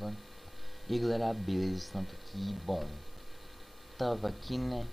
tava. E galera, beleza, que bom. Tava aqui, né?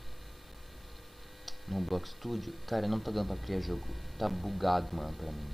No Block Studio. Cara, não tá dando pra criar jogo. Tá bugado, mano, pra mim.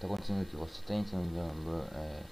Tá acontecendo aqui, você tá entrando. É,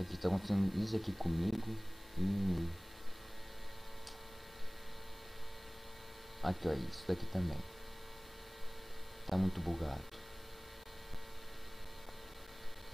aqui tá acontecendo isso aqui comigo. E. Aqui, ó, isso daqui também. Tá muito bugado.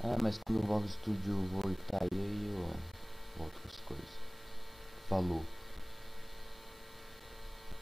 Ah, mas quando o Vlog Studio voltar aí eu outras coisas. Falou.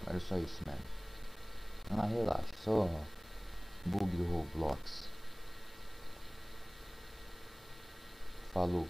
Era só isso mesmo. Ah, relaxa, só bug do Roblox. Falou.